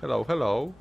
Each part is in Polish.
Hello, hello.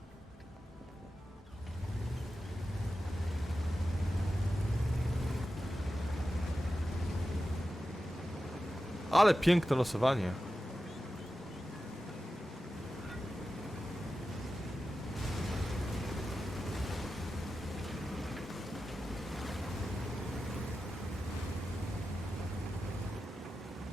Ale piękne losowanie.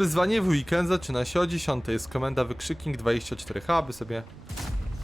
Wyzwanie w weekend zaczyna się o 10. Jest komenda wykrzyknik 24H, aby sobie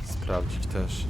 sprawdzić też.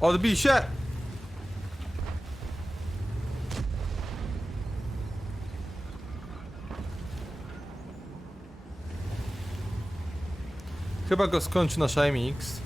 Odbij się! Chyba go skończy nasz MX.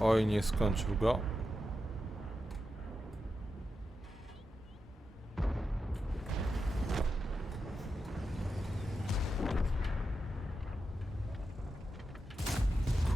Oj, nie skończył go.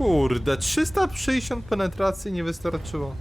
Kurde, 360 penetracji nie wystarczyło.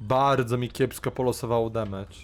Bardzo mi kiepsko polosowało damage.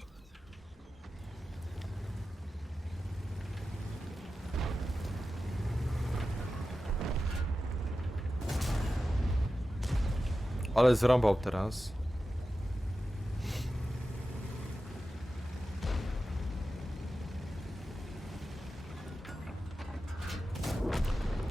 Ale zrąbał teraz.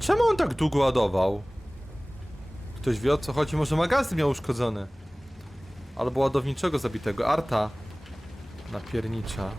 Czemu on tak długo ładował? Ktoś wie o co chodzi? Może magazyn miał uszkodzony? Albo ładowniczego zabitego. Arta napiernicza.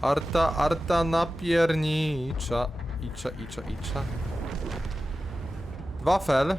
Arta, arta napiernicza. Icza, icza, icza. Wafel.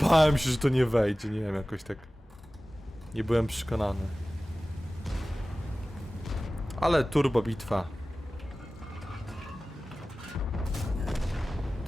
Bałem się, że to nie wejdzie. Nie wiem, jakoś tak. Nie byłem przekonany. Ale turbo bitwa.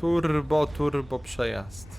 Turbo, turbo przejazd.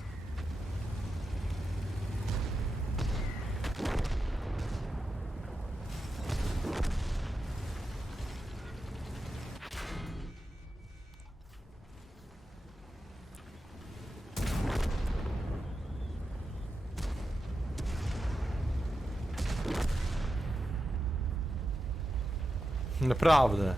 Naprawdę.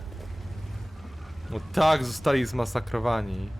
No tak zostali zmasakrowani.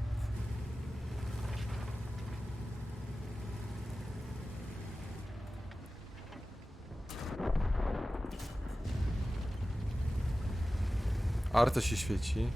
Arta się świeci.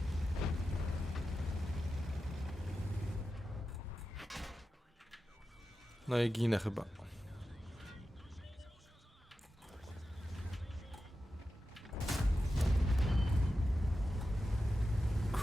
No i ginę chyba.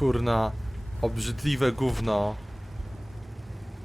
Kurna, obrzydliwe gówno.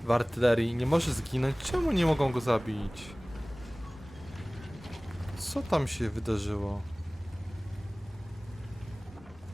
W artylerii nie może zginąć. Czemu nie mogą go zabić? Co tam się wydarzyło?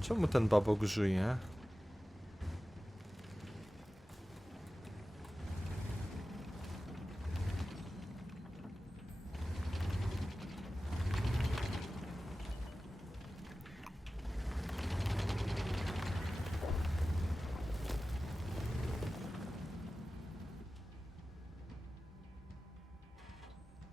Czemu ten babok żyje?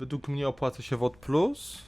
Według mnie opłaca się WOD Plus?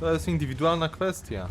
To jest indywidualna kwestia.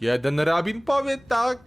Jeden rabin powie tak,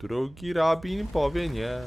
drugi rabin powie nie.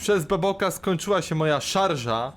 Przez Beboka skończyła się moja szarża.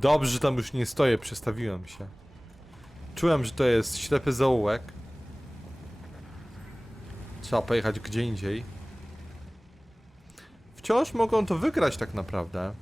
Dobrze, że tam już nie stoję, przestawiłem się. Czułem, że to jest ślepy zaułek. Trzeba pojechać gdzie indziej. Wciąż mogą to wygrać tak naprawdę.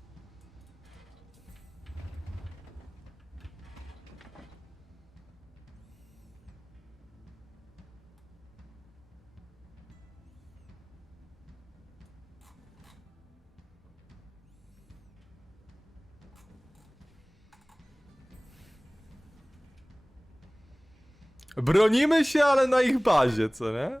Bronimy się, ale na ich bazie, co nie?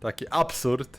Taki absurd.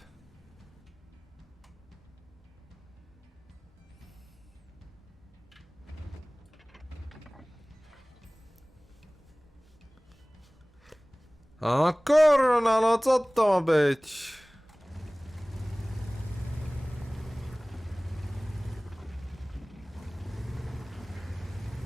A kurna, no co to ma być?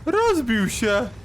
Rozbił się!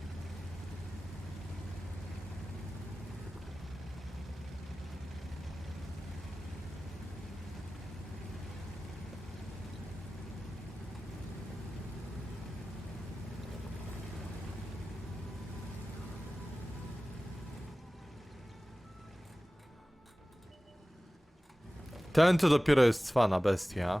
Ten to dopiero jest cwana bestia.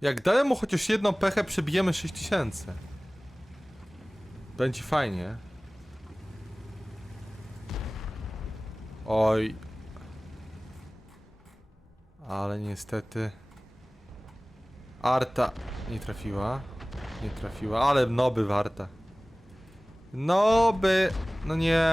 Jak dałem mu chociaż jedną pechę, przebijemy 6000. Będzie fajnie. Oj. Ale niestety. Arta nie trafiła. Nie trafiła, ale noby warta. Noby. No nie.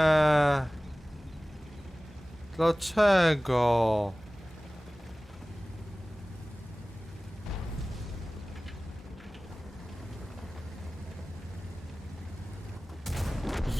Dlaczego?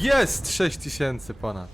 Jest 6000 ponad.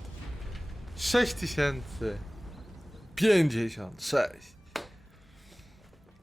6056.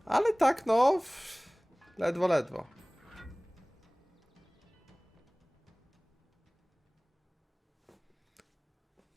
Ale tak no, ledwo, ledwo.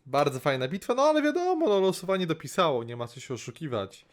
Bardzo fajna bitwa, no ale wiadomo, no losowanie dopisało, nie ma co się oszukiwać.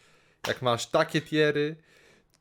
Jak masz takie tiery,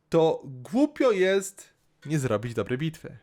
to głupio jest nie zrobić dobrej bitwy.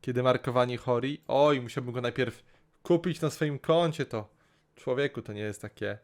Kiedy markowanie Hori, oj, musiałbym go najpierw kupić na swoim koncie, to człowieku to nie jest takie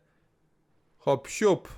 hop siup.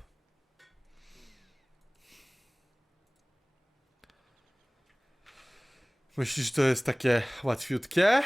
Myślisz, że to jest takie łatwiutkie?